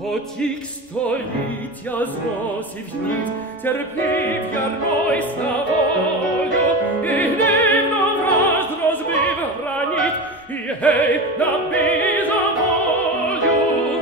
Хотик століть я зносив гніть, терпів я рой волю, і гнівно враз розбив граніт, і гей, набий за волю.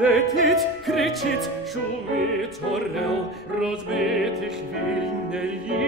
Летить, кричить, шумить орел, розбитих вільне не лічить,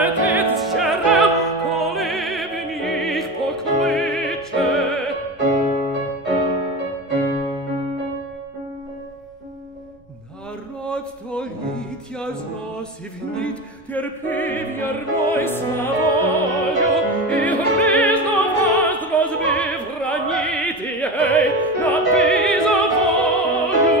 ad tolitias nosiv nit terpevi armoi slavoio e resto vastros befraniti ei da peso volio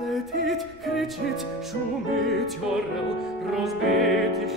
letit crecit shumit orel rosbetich